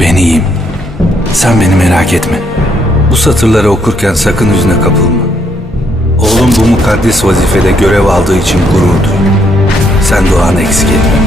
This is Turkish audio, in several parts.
Ben iyiyim. Sen beni merak etme. Bu satırları okurken sakın hüzne kapılma. Oğlum bu mukaddes vazifede görev aldığı için gurur duy. Sen duanı eksik etme.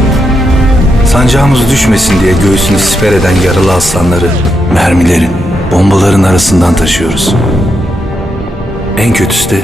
Sancağımız düşmesin diye göğsünü siper eden yaralı aslanları mermilerin, bombaların arasından taşıyoruz. En kötüsü de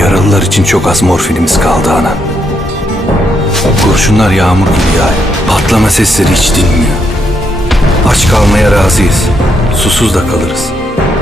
yaralılar için çok az morfinimiz kaldı ana. Kurşunlar yağmur gibi yağıyor. Patlama sesleri hiç dinmiyor. Aç kalmaya razıyız. Susuz da kalırız.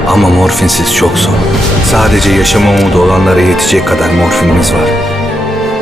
Ama morfinsiz çok zor. Sadece yaşama umudu olanlara yetecek kadar morfinimiz var.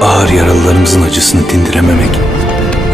Ağır yaralılarımızın acısını dindirememek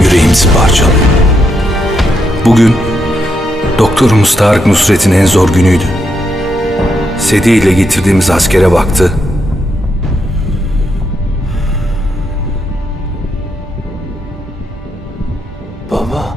yüreğimizi parçalıyor. Bugün doktorumuz Tarık Nusret'in en zor günüydü. Sedi ile getirdiğimiz askere baktı. Baba.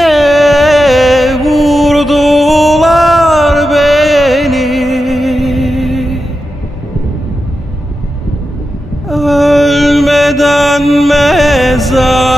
Ölmeden mezara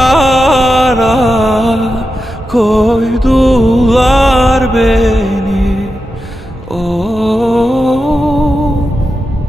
koydular beni? O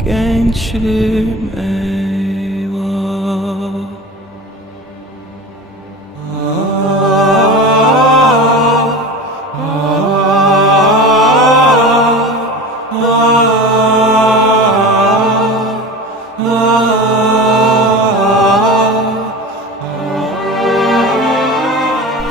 gençliğim eyvah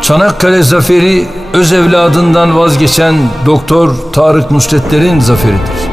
Çanakkale zaferi öz evladından vazgeçen Doktor Tarık Nusretler'in zaferidir.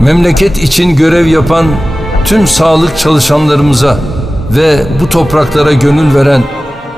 Memleket için görev yapan tüm sağlık çalışanlarımıza ve bu topraklara gönül veren,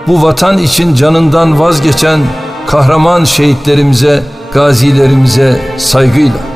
bu vatan için canından vazgeçen kahraman şehitlerimize, gazilerimize saygıyla